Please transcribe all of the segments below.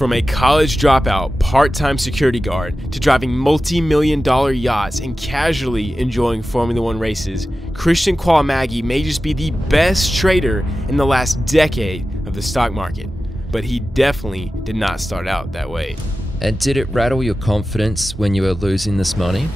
From a college dropout, part time security guard, to driving multi million dollar yachts and casually enjoying Formula One races, Kristjan Qullamaggie may just be the best trader in the last decade of the stock market. But he definitely did not start out that way. And did it rattle your confidence when you were losing this money?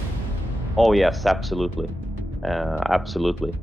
Oh, yes, absolutely. Uh, absolutely.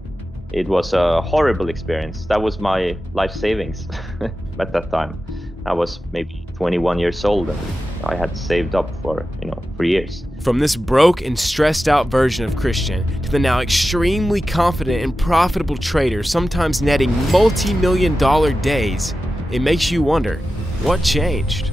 It was a horrible experience. That was my life savings at that time. I was maybe 21 years old and I had saved up for, you know, for years. From this broke and stressed out version of Kristjan to the now extremely confident and profitable trader, sometimes netting multi million dollar days, it makes you wonder what changed?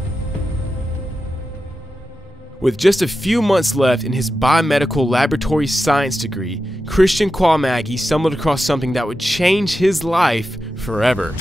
With just a few months left in his biomedical laboratory science degree, Kristjan Qullamaggie stumbled across something that would change his life forever.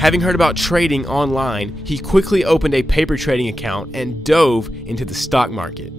Having heard about trading online, he quickly opened a paper trading account and dove into the stock market.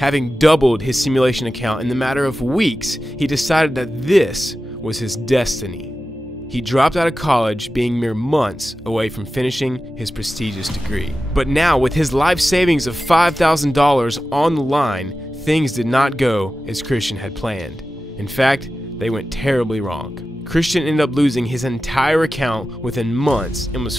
Having doubled his simulation account in the matter of weeks, he decided that this was his destiny. He dropped out of college, being mere months away from finishing his prestigious degree. But now, with his life savings of $5,000 on the line, things did not go as Kristjan had planned. In fact, they went terribly wrong. Kristjan ended up losing his entire account within months and was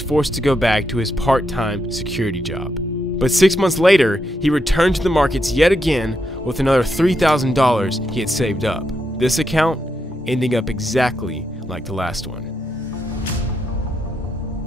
forced to go back to his part time security job. But six months later, he returned to the markets yet again with another $3,000 he had saved up. This account ending up exactly like the last one.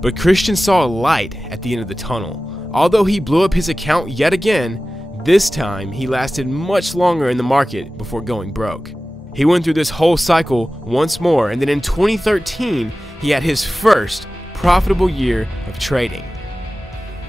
But Kristjan saw a light at the end of the tunnel. Although he blew up his account yet again, this time he lasted much longer in the market before going broke. He went through this whole cycle once more, and then in 2013, he had his first profitable year of trading.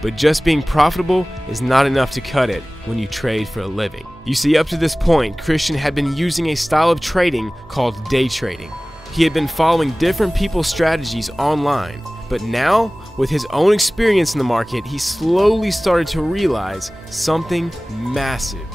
But just being profitable is not enough to cut it when you trade for a living. You see, up to this point, Kristjan had been using a style of trading called day trading. He had been following different people's strategies online, but now, with his own experience in the market, he slowly started to realize something massive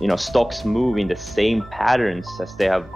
you know stocks move in the same patterns as they have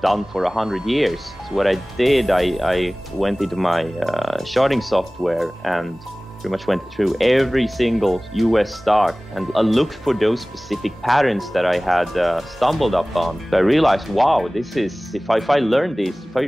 done for a hundred years. So what I did, I, I went into my uh, charting software and pretty much went through every single US stock and I looked for those specific patterns that I had uh, stumbled upon. So I realized, wow, this is if I, if I learn this, if I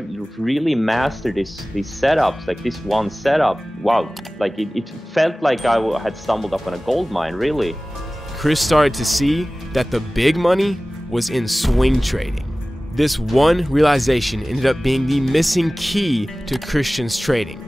really master this these setups, like this one setup, wow, like it, it felt like I had stumbled upon a gold mine, really. Chris started to see that the big money was in swing trading. This one realization ended up being the missing key to Kristjan's trading.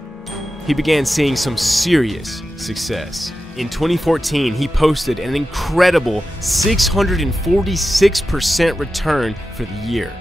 He began seeing some serious success. In 2014, he posted an incredible 646% return for the year.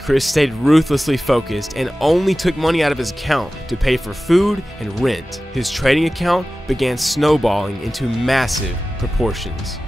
Chris stayed ruthlessly focused and only took money out of his account to pay for food and rent. His trading account began snowballing into massive proportions.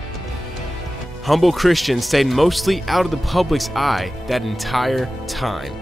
Humble Christians stayed mostly out of the public's eye that entire time.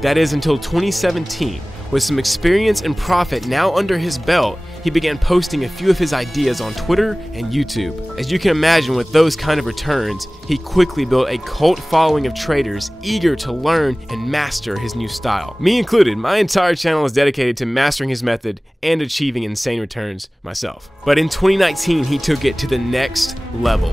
That is until 2017, with some experience and profit now under his belt, he began posting a few of his ideas on Twitter and YouTube. As you can imagine with those kind of returns, he quickly built a cult following of traders eager to learn and master his new style. Me included, my entire channel is dedicated to mastering his method and achieving insane returns myself. But in 2019, he took it to the next level.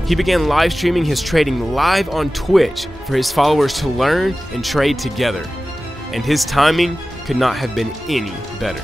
He began live streaming his trading live on Twitch for his followers to learn and trade together. And his timing could not have been any better.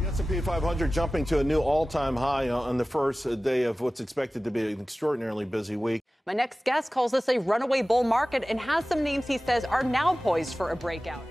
The S&P 500 jumping to a new all-time high on the first day of what's expected to be an extraordinarily busy week. My next guest calls this a runaway bull market and has some names he says are now poised for a breakout.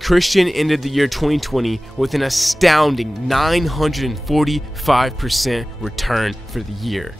Kristjan ended the year 2020 with an astounding 945% return for the year.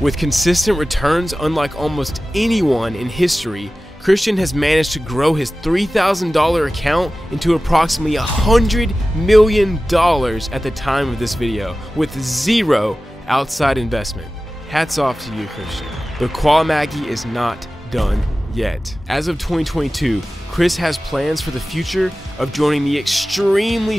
With consistent returns unlike almost anyone in history, Kristjan has managed to grow his $3,000 account into approximately $100 million at the time of this video, with zero outside investment. Hats off to you, Kristjan. But Qullamaggie is not done yet. As of 2022, Chris has plans for the future of joining the extremely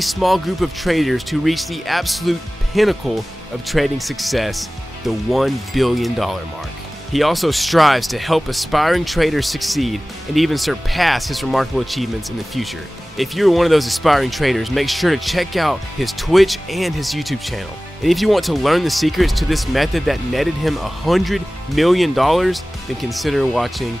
small group of traders to reach the absolute pinnacle of trading success, the $1 billion mark. He also strives to help aspiring traders succeed and even surpass his remarkable achievements in the future. If you're one of those aspiring traders, make sure to check out his Twitch and his YouTube channel. And if you want to learn the secrets to this method that netted him $100 million, then consider watching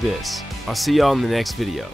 this. I'll see y'all in the next video.